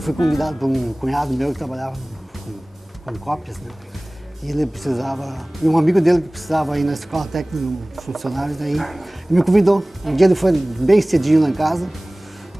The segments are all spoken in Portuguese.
fui convidado por um cunhado meu que trabalhava com, com cópias, né? E ele precisava, e um amigo dele que precisava ir na escola técnica, um funcionário, daí me convidou. Um dia ele foi bem cedinho lá em casa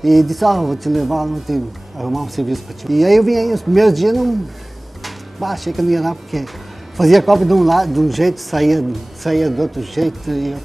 e disse, ah, vou te levar, vou te arrumar um serviço para ti. E aí eu vim aí, os primeiros dias não. Bah, achei que eu não ia lá, porque fazia cópia de um lado, de um jeito, saía, saía do outro jeito. E eu,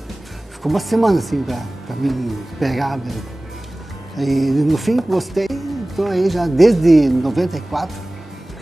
ficou uma semana assim para mim pegar mesmo. E no fim gostei, estou aí já desde 94.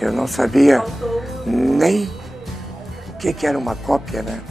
Eu não sabia nem o que, que era uma cópia, né?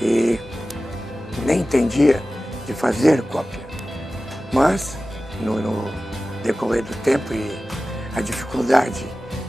E nem entendia de fazer cópia. Mas, no, no decorrer do tempo e a dificuldade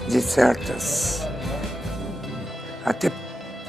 de certas, até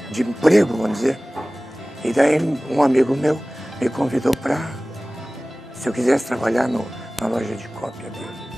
de emprego, vamos dizer, e daí um amigo meu me convidou para, se eu quisesse trabalhar no, na loja de cópia dele.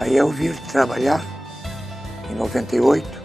Aí eu vim trabalhar em 98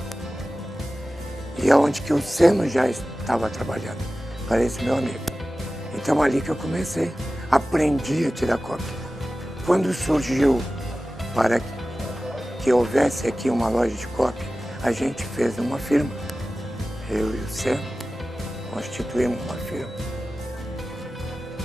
e é onde que o Seno já estava trabalhando, para esse meu amigo. Então ali que eu comecei, aprendi a tirar cópia. Quando surgiu para que houvesse aqui uma loja de cópia, a gente fez uma firma, eu e o Seno, constituímos uma firma.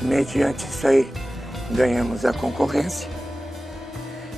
Mediante isso aí, ganhamos a concorrência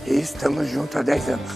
e estamos juntos há 10 anos.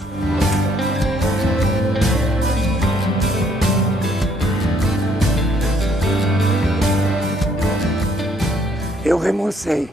eu renunciei,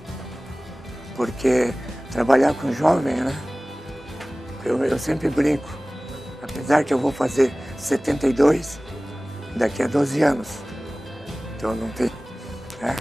porque trabalhar com jovem, né? Eu, eu sempre brinco, apesar que eu vou fazer 72 daqui a 12 anos, então não tem. Né?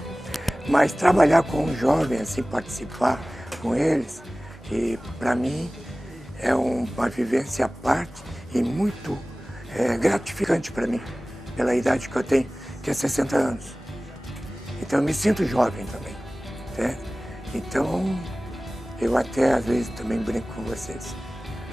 Mas trabalhar com um jovem, assim, participar com eles, e para mim é uma vivência à parte e muito é, gratificante para mim, pela idade que eu tenho, que é 60 anos. Então eu me sinto jovem também. Né? Então eu até às vezes também brinco com vocês.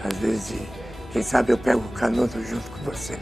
Às vezes, quem sabe eu pego o canudo junto com vocês.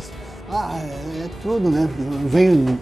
Ah, é, é tudo, né? Eu venho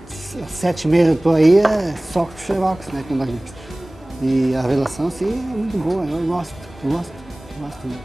sete meses, eu tô aí, é só com Xerox, né? E a relação, assim, é muito boa, eu gosto, eu gosto, eu gosto. Né?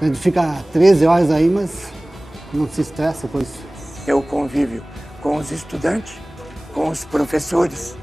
A gente fica 13 horas aí, mas não se estressa com isso. O convívio com os estudantes, com os professores,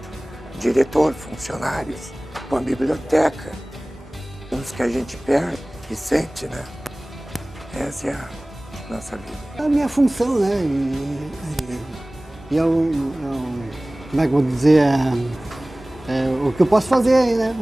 diretor, funcionários, com a biblioteca, uns que a gente perde e sente, né? Essa é a nossa vida. É a minha função, né? E, e, e eu, eu, como é que eu vou dizer, é, é, o que eu posso fazer aí, né?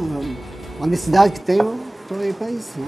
Uma necessidade que tenho, estou aí para isso. Né?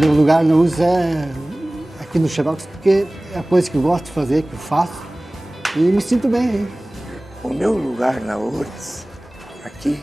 Meu lugar na USE é aqui no Xerox, porque é a coisa que eu gosto de fazer, que eu faço, e me sinto bem aí. O meu lugar na URGS, aqui,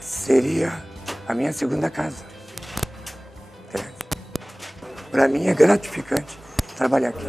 seria a minha segunda casa. Para mim é gratificante trabalhar aqui.